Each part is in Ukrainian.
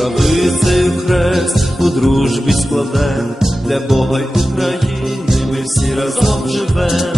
правицею хрест у дружбі складен для Бога й України ми всі разом живем,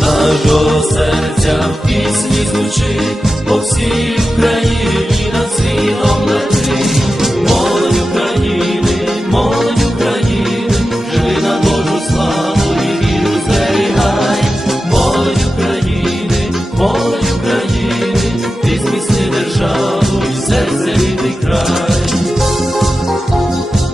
нашого серця пісні звучить, по всій Україні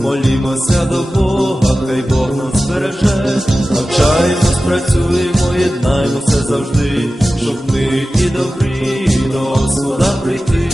молімося до Бога, хай Бог нас береже, навчаємось, працюємо, єднаємося завжди, щоб ми і добрі до Господа прийти.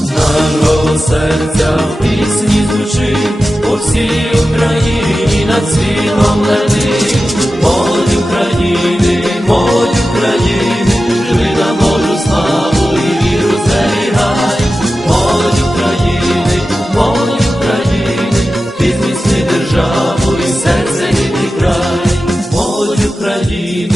Нашого серця в пісні звучить, по всій Україні над світом летить,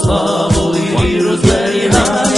славу і віру зберігай,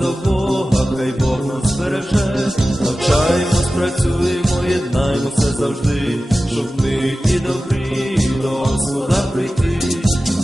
До Бога, хай Бог нас береже, навчаємось, працюємо, єднаємося завжди, щоб ми і добрі до Господа прийти.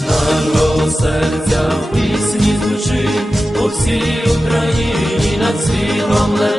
Нашого серця в пісні звучить, по всій Україні над світом летить,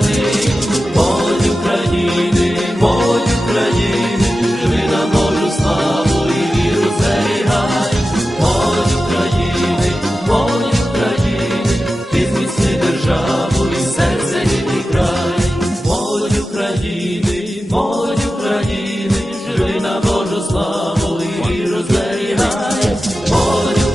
України,